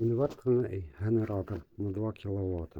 Інверторний генератор на 2 кВт.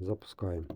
Запускаємо.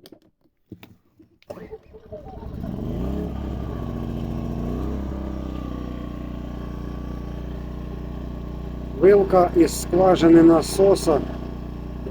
Вилка із скважини насоса.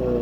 Е,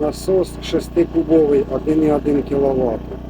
Насос 6-кубовий 1,1 кВт.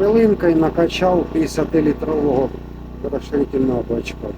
Хвилинкою накачав 50-літрового розширительного бачка.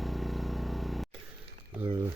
Е,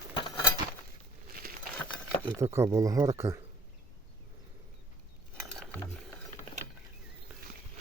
і така болгарка.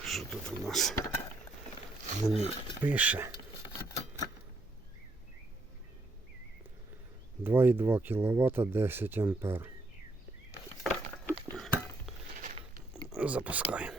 Що тут у нас? Мені пише. 2,2 кВт 10 ампер. Запускаємо.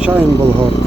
Включаємо болгарку.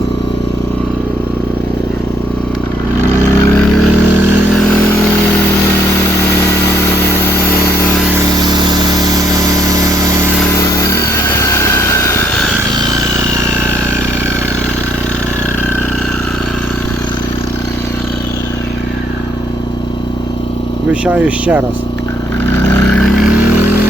Включаю ще раз.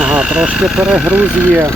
Ага, трошки перегруз є.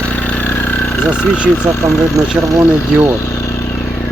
Засвічується там видно червоний діод.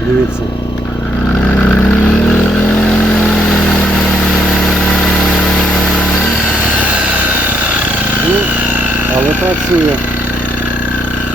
Дивіться. Ну, але працює.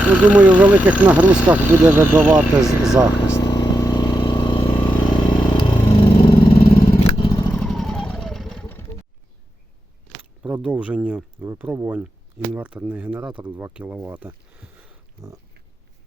Ну, думаю, в великих нагрузках буде вибивати з- захист. Продовження випробувань. Інверторний генератор 2 кВт.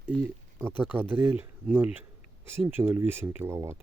І отака дрель 0,7 чи 0,8 кВт.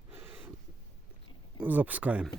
Запускаємо.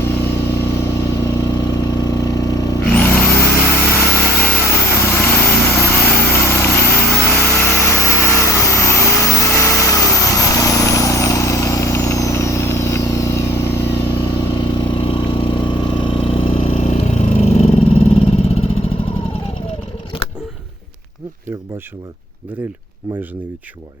Як бачили, дрель майже не відчуває.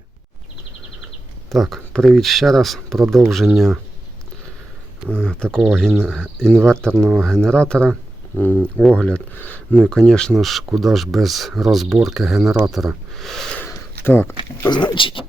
Так, привіт ще раз. Продовження е, такого інверторного генератора. Огляд. Ну і, звісно ж, куди ж без розборки генератора. Так, значить,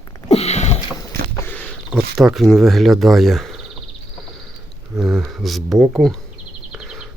от так він виглядає е, збоку.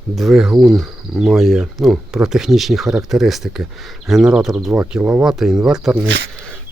Двигун має ну, про технічні характеристики. Генератор 2 кВт, інверторний.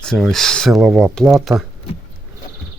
Це ось силова плата.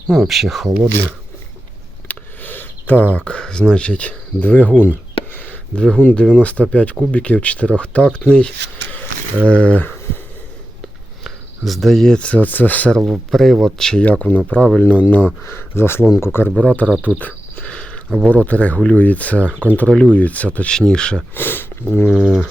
Ну, взагалі холодна. Так, значить, двигун. Двигун 95 кубиків, чотирьохтактний. Е, здається, це сервопривод, чи як воно правильно, на заслонку карбюратора. Тут обороти регулюються, контролюються точніше, е,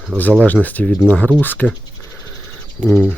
в залежності від нагрузки,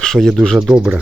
що є дуже добре,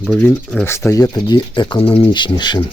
бо він е, стає тоді економічнішим.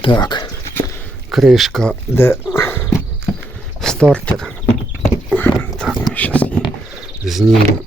Так, кришка, де стартер. Так, ми зараз її знімемо.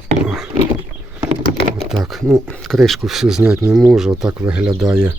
Отак. Ну, кришку всю зняти не можу, отак виглядає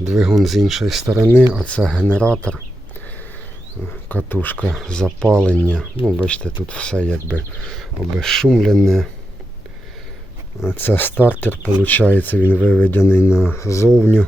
двигун з іншої сторони, а це генератор, катушка запалення. Ну, бачите, тут все якби обезшумлене. Це стартер, виходить, він виведений назовню.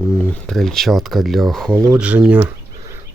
М, Крильчатка для охолодження.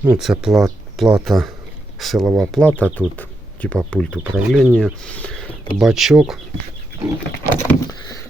Ну, це пла- плата, силова плата тут, типа пульт управління. Бачок.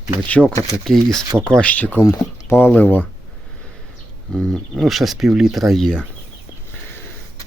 Бачок отакий із показчиком палива. Ну, ще з пів літра є.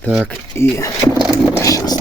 Так, і зараз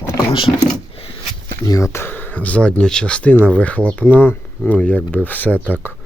покажу. І от задня частина вихлопна, ну якби все так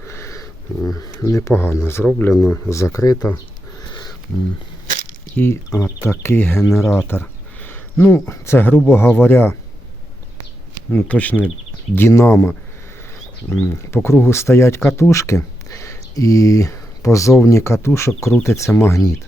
непогано зроблено, закрито. І от такий генератор. Ну, це, грубо говоря, ну точно Динамо. М, По кругу стоять катушки і позовні катушок крутиться магніт.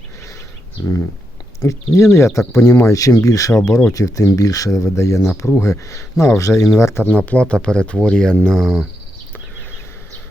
І, ну, Я так розумію, чим більше оборотів, тим більше видає напруги. Ну а вже інверторна плата перетворює на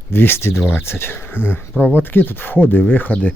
220. Е, Проводки тут входи, виходи.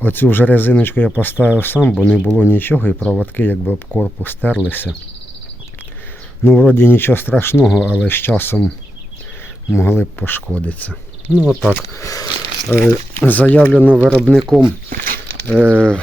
Оцю вже резиночку я поставив сам, бо не було нічого, і проводки якби об корпус стерлися. Ну, вроді нічого страшного, але з часом могли б пошкодитися. Ну, отак. Е, заявлено виробником е,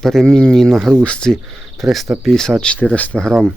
перемінній нагрузці 350-400 грам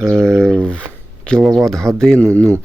е, в кіловат годину. Ну,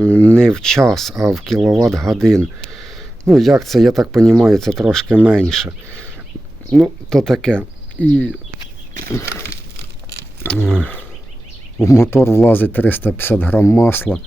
не в час, а в кіловат годин. Ну, як це, я так розумію, це трошки менше. Ну, то таке. І в мотор влазить 350 грам масла.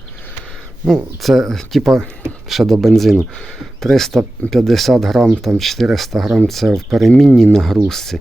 Ну, це типа ще до бензину. 350 грам, там 400 грам це в перемінній нагрузці.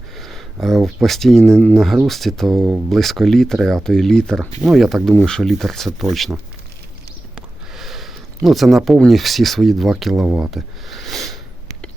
В постійній нагрузці то близько літри, а то і літр. Ну, я так думаю, що літр це точно. Ну, це наповнює всі свої 2 кВт.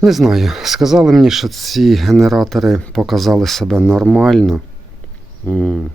Не знаю. Сказали мені, що ці генератори показали себе нормально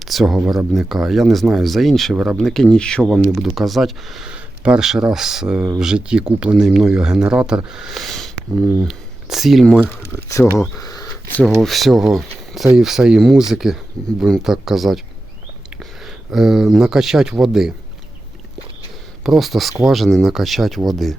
цього виробника. Я не знаю за інші виробники, нічого вам не буду казати. Перший раз е, в житті куплений мною генератор. Ціль цього, цього всього, цієї всієї музики, будемо так казати, е, накачати води. Просто скважини накачати води.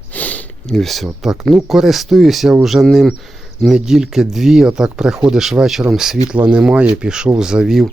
І все. Так, ну користуюся вже ним недільки дві, отак приходиш вечором, світла немає, пішов, завів,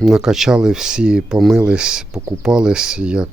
накачали всі, помились, покупались, як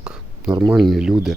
нормальні люди.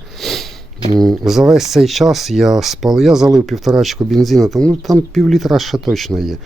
За весь цей час я спалив, я залив півторачку бензину, там, ну там пів літра ще точно є.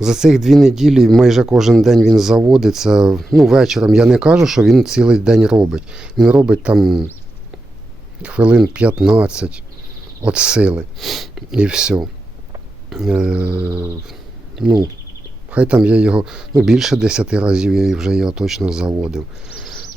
За цих дві неділі майже кожен день він заводиться. Ну, вечором я не кажу, що він цілий день робить. Він робить там хвилин 15 від сили. І все. Е, ну, хай там я його, ну, більше 10 разів я вже його точно заводив.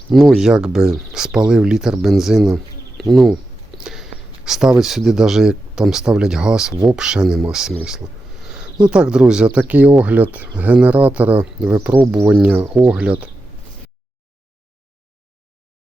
Ну, якби спалив літр бензину. Ну, ставить сюди, навіть як там ставлять газ, взагалі нема смисла. Ну так, друзі, такий огляд генератора, випробування, огляд.